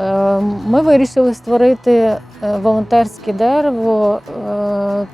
Е, Ми вирішили створити е, волонтерське дерево е,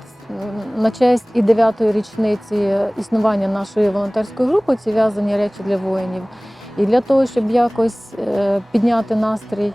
на честь і 9-ї річниці існування нашої волонтерської групи ці в'язані речі для воїнів. І для того, щоб якось підняти настрій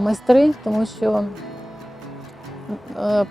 майстринь, тому що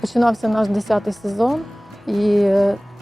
починався наш 10-й сезон, і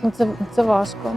ну, це, це важко.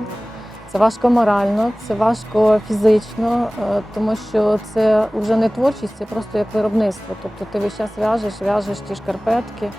Це важко морально, це важко фізично, е, тому що це вже не творчість, це просто як виробництво. Тобто ти весь час в'яжеш, в'яжеш ті шкарпетки.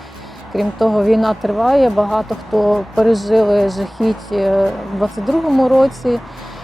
Крім того, війна триває. Багато хто пережили жахіть е, в 22-му році.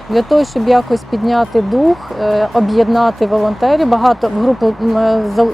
Для того, щоб якось підняти дух, е, об'єднати волонтерів, багато в групу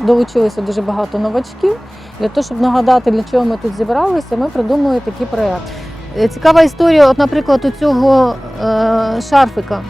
долучилося дуже багато новачків. Для того, щоб нагадати, для чого ми тут зібралися, ми придумали такий проєкт. Е, Цікава історія, от, наприклад, у цього е, шарфика.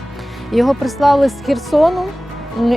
Його прислали з Херсону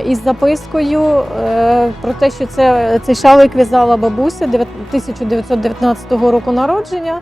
із запискою е, про те, що це, цей шалик в'язала бабуся 1919 року народження.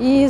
І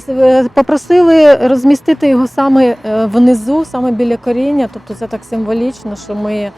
попросили розмістити його саме внизу, саме біля коріння. Тобто це так символічно, що ми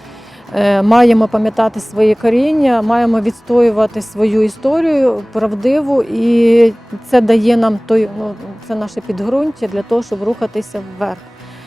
маємо пам'ятати своє коріння, маємо відстоювати свою історію правдиву, і це дає нам той, ну це наше підґрунтя для того, щоб рухатися вверх.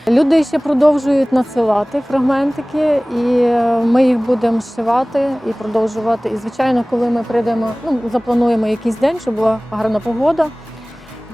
Люди ще продовжують надсилати фрагментики, і е, ми їх будемо зшивати і продовжувати. І звичайно, коли ми прийдемо, ну заплануємо якийсь день, щоб була гарна погода,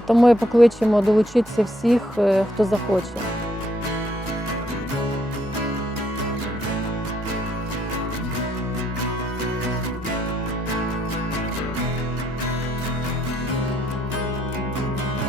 то ми покличемо долучитися всіх, е, хто захоче.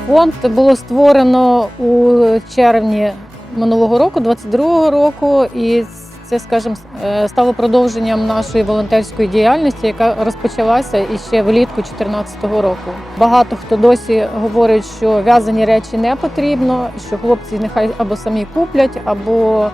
Фонд було створено у червні минулого року, 22-го року, і це, скажімо, е, стало продовженням нашої волонтерської діяльності, яка розпочалася іще влітку 2014 року. Багато хто досі говорить, що в'язані речі не потрібно, що хлопці нехай або самі куплять, або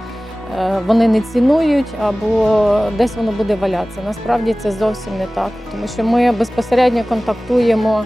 е, вони не цінують, або десь воно буде валятися. Насправді це зовсім не так, тому що ми безпосередньо контактуємо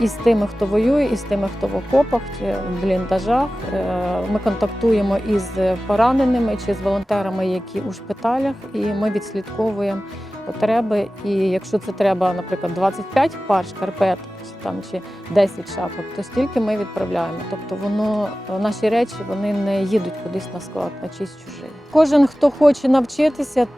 і з тими, хто воює, і з тими, хто в окопах чи в бліндажах. Е, Ми контактуємо із пораненими чи з волонтерами, які у шпиталях, і ми відслідковуємо потреби. І якщо це треба, наприклад, 25 пар шкарпет чи там чи 10 шапок, то стільки ми відправляємо. Тобто воно наші речі вони не їдуть кудись на склад, на чийсь чужий. Кожен, хто хоче навчитися,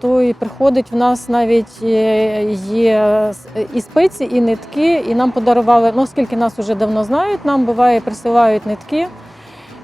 той приходить. В нас навіть є, є і спиці, і нитки, і нам подарували, ну оскільки нас вже давно знають, нам буває присилають нитки.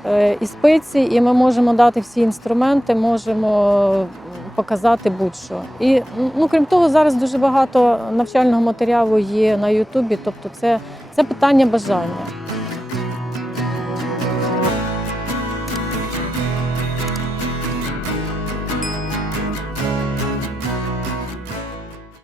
Е, І спиці, і ми можемо дати всі інструменти, можемо показати будь-що. І ну, крім того, зараз дуже багато навчального матеріалу є на Ютубі, тобто це, це питання бажання.